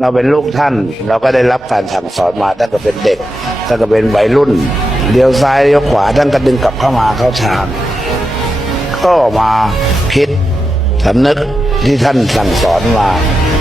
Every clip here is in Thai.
เราเป็นลูกท่าน เราก็ได้รับการสั่งสอนมาตั้งแต่เป็นเด็กตั้งแต่เป็นวัยรุ่นเลี้ยวซ้ายเลี้ยวขวาตั้งก็ดึงกลับเข้ามาเข้าฌานก็มาคิดสำนึกที่ท่านสั่งสอนมา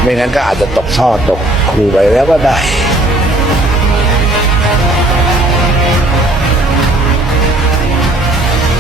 ไม่งั้นก็อาจจะตกท่อตกครูไปแล้วก็ได้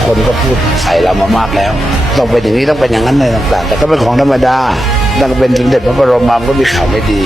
คนก็พูดใส่เรามามากแล้ว ต้องเป็นอย่างนี้ต้องเป็นอย่างนั้นอะไรต่างๆ แต่ก็เป็นของธรรมดา ตั้งเป็นสมเด็จพระบรมมามก็มีข่าวไม่ดี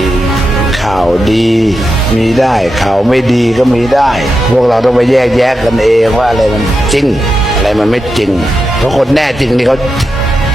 ข่าวดีมีได้ ข่าวไม่ดีก็มีได้ พวกเราต้องไปแยกแยะกันเองว่าอะไรมันจริง อะไรมันไม่จริง เพราะคนแน่จริงนี่เขา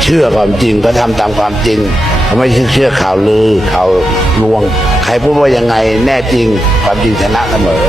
เชื่อความจริงเขาทำตามความจริงเขาไม่เชื่อข่าวลือข่าวลวง ใครพูดว่ายังไงแน่จริงความจริงชนะเสมอ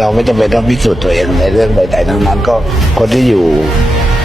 เราไม่จำเป็นต้องพิสูจน์ตัวเองในเรื่องใดๆทั้งนั้นก็คนที่อยู่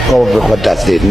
ก็เป็นคนตัดสิน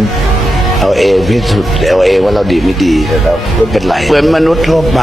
เอาเองพิสูจน์เอาเองว่าเราดีไม่ดีนะครับไม่เป็นไรเหมือนมนุษย์ทั่วไป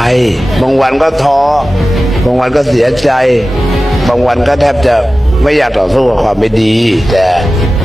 บางวันก็ท้อบางวันก็เสียใจ บางวันก็แทบจะไม่อยากต่อสู้กับความไม่ดี แต่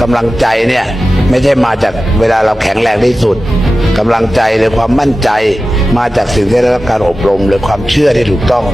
กำลังใจเนี่ยไม่ใช่มาจากเวลาเราแข็งแรงที่สุดกำลังใจหรือความมั่นใจ มาจากสิ่งที่ได้รับการอบรมหรือความเชื่อที่ถูกต้อง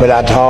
เวลาท้อ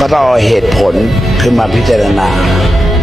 ก็ต้องเอาเหตุผลขึ้นมาพิจารณา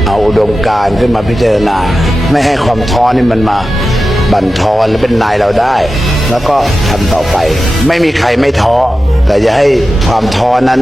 เอาอุดมการณ์ขึ้นมาพิจารณา ไม่ให้ความท้อนี่มันมา บั่นทอนและเป็นนายเราได้ แล้วก็ทำต่อไป ไม่มีใครไม่ท้อแต่อย่าให้ความท้อนั้น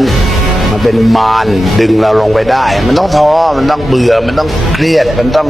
มันเป็นมารดึงเราลงไปได้ มันต้องท้อมันต้องเบื่อ มันต้องเครียด มันต้อง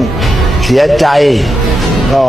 เสียใจ ก็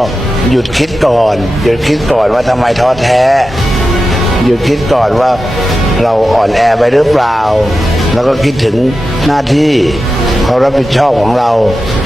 หยุดคิดก่อน หยุดคิดก่อนว่าทำไมท้อแท้ หยุดคิดก่อนว่าเราอ่อนแอไปหรือเปล่า แล้วก็คิดถึงหน้าที่ความรับผิดชอบของเรา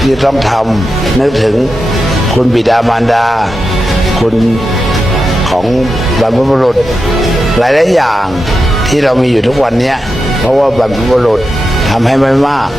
ที่ต้องทำนึกถึง คุณบิดามารดา คุณของบรรพบุรุษหลายๆอย่างที่เรามีอยู่ทุกวันนี้เพราะว่าบรรพบุรุษทำให้ไม่มาก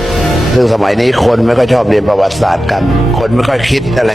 ซึ่งสมัยนี้คนไม่ค่อยชอบเรียนประวัติศาสตร์กัน คนไม่ค่อยคิดอะไร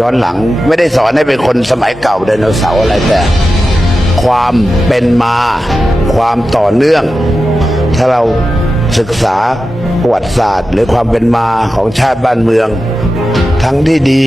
ย้อนหลัง ไม่ได้สอนให้เป็นคนสมัยเก่าไดโนเสาร์อะไรแต่ ความเป็นมา ความต่อเนื่อง ถ้าเราศึกษาประวัติศาสตร์ หรือความเป็นมาของชาติบ้านเมือง ทั้งที่ดี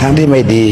ทั้งที่ไม่ดี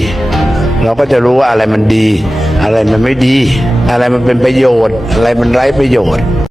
เราก็จะรู้ว่าอะไรมันดี อะไรมันไม่ดี อะไรมันเป็นประโยชน์ อะไรมันไร้ประโยชน์